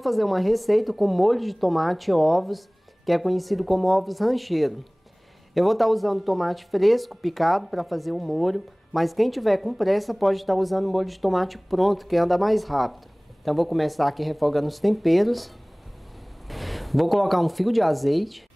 fazer uma receita com molho de tomate e ovos, que é conhecido como ovos rancheiro. Eu vou estar usando tomate fresco, picado, para fazer o molho, mas quem tiver com pressa pode estar usando molho de tomate pronto, que anda mais rápido. Então vou começar aqui refogando os temperos. Vou colocar um fio de azeite.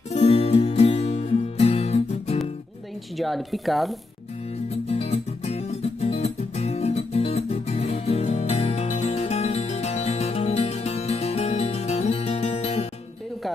Um dente de alho picado.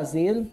Caseiro.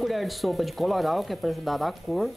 colher de sopa de coloral, que é para ajudar a dar cor.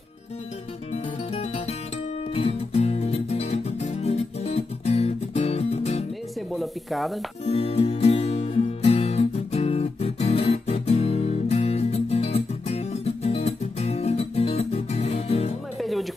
Meia cebola picada.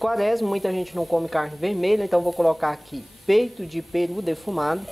Quaresma, muita gente não come carne vermelha, então vou colocar aqui peito de peru defumado,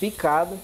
picado.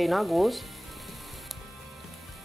reino a gosto.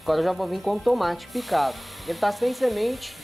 Agora eu já vou vir com tomate picado. Ele tá sem semente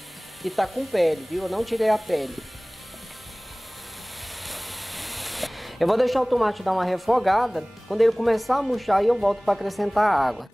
e tá com pele, viu? Eu não tirei a pele. Eu vou deixar o tomate dar uma refogada. Quando ele começar a murchar, eu volto para acrescentar a água.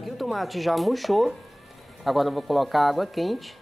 Aqui o tomate já murchou. Agora eu vou colocar água quente.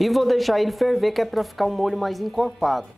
E vou deixar ele ferver, que é para ficar um molho mais encorpado.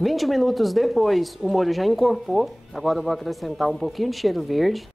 Vinte minutos depois, o molho já encorpou. Agora eu vou acrescentar um pouquinho de cheiro verde.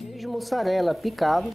Queijo mussarela picado.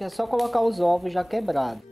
Que é só colocar os ovos já quebrados.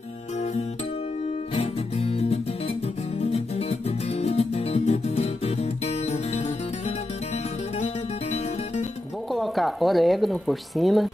Vou colocar orégano por cima.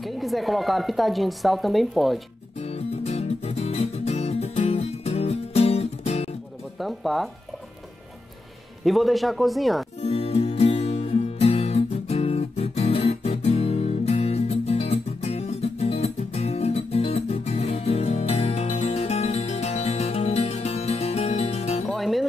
Quem quiser colocar uma pitadinha de sal também pode. Agora vou tampar e vou deixar cozinhar.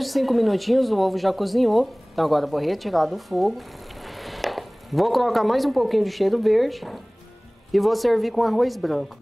De 5 minutinhos o ovo já cozinhou. Então agora vou retirar do fogo. Vou colocar mais um pouquinho de cheiro verde. E vou servir com arroz branco.